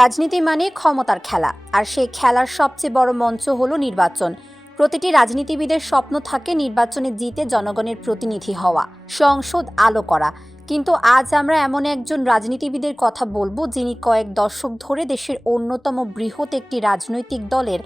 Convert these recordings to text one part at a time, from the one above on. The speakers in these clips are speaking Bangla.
রাজনীতি মানে ক্ষমতার খেলা, আর সেই খেলার সবচেয়ে বড় মঞ্চ হলো নির্বাচন। প্রতিটি রাজনীতিবিদের স্বপ্ন থাকে নির্বাচনে জিতে জনগণের প্রতিনিধি হওয়া, সংসদ আলো করা। কিন্তু আজ আমরা এমন একজন রাজনীতিবিদের কথা বলব যিনি কয়েক দশক ধরে দেশের অন্যতম বৃহৎ একটি রাজনৈতিক দলের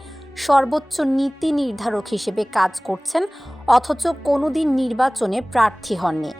সর্বোচ্চ নীতি নির্ধারক হিসেবে কাজ করছেন, অথচ কোনোদিন নির্বাচনে প্রার্থী হননি।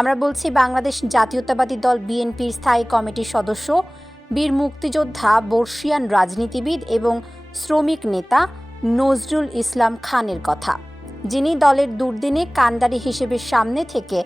আমরা বলছি বাংলাদেশ জাতীয়তাবাদী দল বিএনপির স্থায়ী কমিটির সদস্য, বীর মুক্তিযোদ্ধা, বর্ষিয়ান রাজনীতিবিদ এবং শ্রমিক নেতা নজরুল ইসলাম খানের কথা, যিনি দলের দুর্দিনে কান্ডারি হিসেবে সামনে থেকে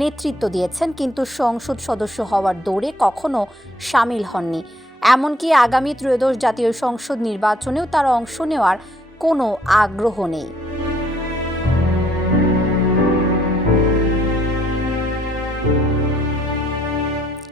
নেতৃত্ব দিয়েছেন, কিন্তু সংসদ সদস্য হওয়ার দৌড়ে কখনো সামিল হননি। এমনকি আগামী ত্রয়োদশ জাতীয় সংসদ নির্বাচনেও তার অংশ নেওয়ার কোনো আগ্রহ নেই।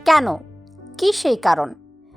কেন? কি সেই কারণ?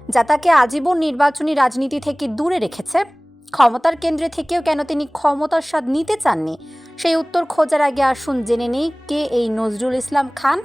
যা তাকে আজীবন নির্বাচনী রাজনীতি থেকে দূরে রেখেছে? ক্ষমতার কেন্দ্রে থেকেও কেন তিনি ক্ষমতার স্বাদ নিতে চাননি? সেই উত্তর খোঁজার আগে আসুন জেনে নেই কে এই নজরুল ইসলাম খান।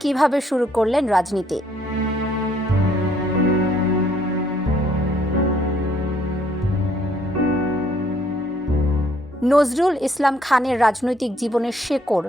কীভাবে শুরু করলেন রাজনীতি? নজরুল ইসলাম খানের রাজনৈতিক জীবনের শেকড়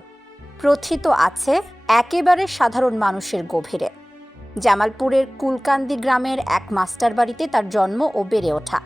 প্রথিত আছে একেবারে সাধারণ মানুষের গভীরে। জামালপুরের কুলকান্দি গ্রামের এক মাস্টার বাড়িতে তার জন্ম ও বেড়ে ওঠা।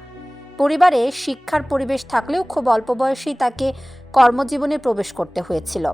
পরিবারে শিক্ষার পরিবেশ থাকলেও খুব অল্প বয়সেই তাকে কর্মজীবনে প্রবেশ করতে হয়েছিল।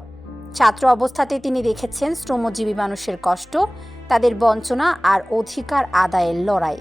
ছাত্র অবস্থাতে তিনি দেখেছেন শ্রমজীবী মানুষের কষ্ট, তাদের বঞ্চনা আর অধিকার আদায়ের লড়াই।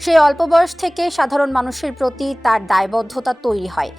সেই অল্প বয়স থেকে সাধারণ মানুষের প্রতি তার দায়বদ্ধতা তৈরি হয়।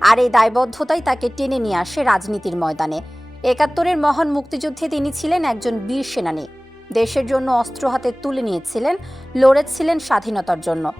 আর এই দায়বদ্ধতাই তাকে টেনে নিয়ে আসে রাজনীতির ময়দানে। একাত্তরের মহান মুক্তিযুদ্ধে তিনি ছিলেন একজন বীর সেনানী। দেশের জন্য অস্ত্র হাতে তুলে নিয়েছিলেন, লড়েছিলেন স্বাধীনতার জন্য।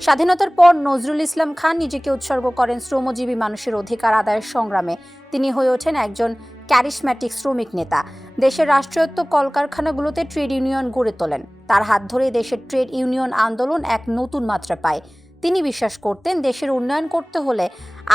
স্বাধীনতার পর নজরুল ইসলাম খান নিজেকে উৎসর্গ করেন শ্রমজীবী মানুষের অধিকার আদায়ের সংগ্রামে। তিনি হয়ে ওঠেন একজন ক্যারিসম্যাটিক শ্রমিক নেতা। দেশের রাষ্ট্রায়ত্ত কলকারখানাগুলোতে ট্রেড ইউনিয়ন গড়ে তোলেন। তার হাত ধরে দেশের ট্রেড ইউনিয়ন আন্দোলন এক নতুন মাত্রা পায়। তিনি বিশ্বাস করতেন দেশের উন্নয়ন করতে হলে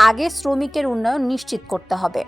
আগে শ্রমিকের উন্নয়ন নিশ্চিত করতে হবে।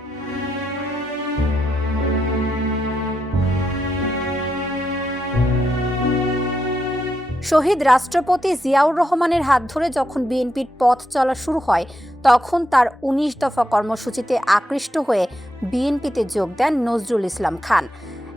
শহীদ রাষ্ট্রপতি জিয়াউর রহমানের হাত ধরে যখন বিএনপির পথ চলা শুরু হয়, তখন তার উনিশ দফা কর্মসূচিতে আকৃষ্ট হয়ে বিএনপিতে যোগ দেন নজরুল ইসলাম খান।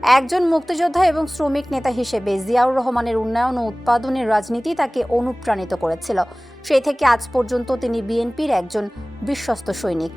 একজন মুক্তিযোদ্ধা এবং শ্রমিক নেতা হিসেবে জিয়াউর রহমানের উন্নয়ন ও উৎপাদনের রাজনীতি তাকে অনুপ্রাণিত করেছিল। সেই থেকে আজ পর্যন্ত তিনি বিএনপির একজন বিশ্বস্ত সৈনিক।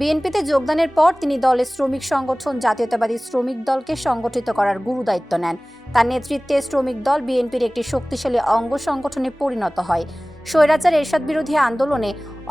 বিএনপিতে যোগদানের পর তিনি দলের শ্রমিক সংগঠন, জাতীয়তাবাদী শ্রমিক দলকে সংগঠিত করার গুরু দায়িত্ব নেন। তার নেতৃত্বে শ্রমিক দল বিএনপির একটি শক্তিশালী অঙ্গ সংগঠনে পরিণত হয়। স্বৈরাচার এরশাদ বিরোধী আন্দোলনে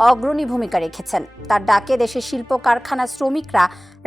অগ্রণী ভূমিকা রেখেছেন। তার ডাকে দেশের শিল্প কারখানা শ্রমিকরা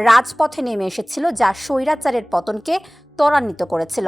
রাজপথে নেমে এসেছিল, যা স্বৈরাচারের পতনকে ত্বরান্বিত করেছিল।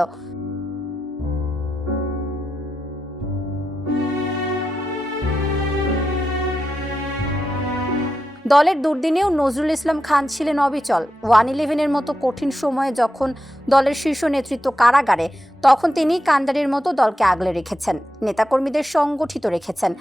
দলের দুর্দিনেও নজরুল ইসলাম খান ছিলেন অবিচল। ওয়ান ইলেভেনের মতো কঠিন সময়ে যখন দলের শীর্ষ নেতৃত্ব কারাগারে, তখন তিনি কান্দারির মতো দলকে আগলে রেখেছেন, নেতাকর্মীদের সংগঠিত রেখেছেন।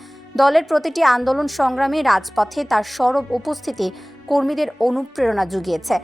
দলের প্রতিটি আন্দোলন সংগ্রামে রাজপথে তার সরব উপস্থিতি কর্মীদের অনুপ্রেরণা জুগিয়েছে।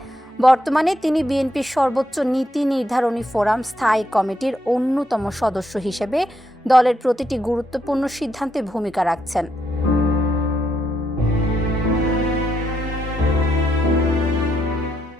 বর্তমানে তিনি বিএনপির সর্বোচ্চ নীতি নির্ধারণী ফোরাম স্থায়ী কমিটির অন্যতম সদস্য হিসেবে দলের প্রতিটি গুরুত্বপূর্ণ সিদ্ধান্তে ভূমিকা রাখছেন।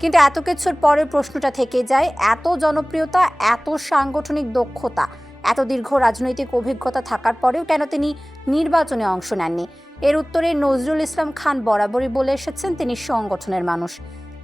কিন্তু এত কিছুর পরে প্রশ্নটা থেকে যায়, এত জনপ্রিয়তা, এত সাংগঠনিক দক্ষতা, এত দীর্ঘ রাজনৈতিক অভিজ্ঞতা থাকার পরেও কেন তিনি নির্বাচনে অংশ নেননি? এর উত্তরে নজরুল ইসলাম খান বরাবরই বলে এসেছেন, তিনি সংগঠনের মানুষ।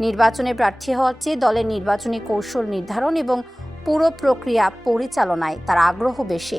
নির্বাচনে প্রার্থী হওয়ার চেয়ে দলের নির্বাচনী কৌশল নির্ধারণ এবং পুরো প্রক্রিয়া পরিচালনায় তার আগ্রহ বেশি।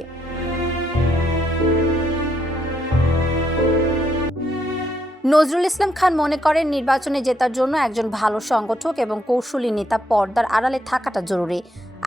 নজরুল ইসলাম খান মনে করেন, নির্বাচনে জেতার জন্য একজন ভালো সংগঠক এবং কৌশলী নেতা পর্দার আড়ালে থাকাটা জরুরি।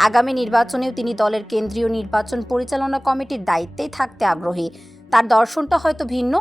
আগামী নির্বাচনেও তিনি দলের কেন্দ্রীয় নির্বাচন পরিচালনা কমিটির দায়িত্বেই থাকতে আগ্রহী। তার দর্শনটা হয়তো ভিন্ন।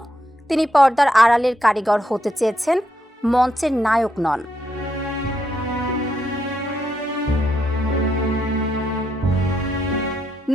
তিনি পর্দার আড়ালের কারিগর হতে চেয়েছেন, মঞ্চের নায়ক নন।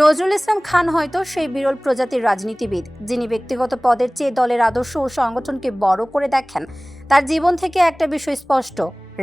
নজরুল ইসলাম খান হয়তো সেই বিরল প্রজাতির রাজনীতিবিদ, যিনি ব্যক্তিগত পদের চেয়ে দলের আদর্শ ও সংগঠনকে বড় করে দেখেন। তার জীবন থেকে একটা বিষয় স্পষ্ট,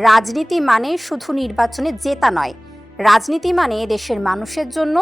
রাজনীতি মানে শুধু নির্বাচনে জেতা নয়। রাজনীতি মানে দেশের মানুষের জন্য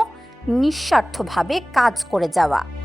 নিঃস্বার্থভাবে কাজ করে যাওয়া।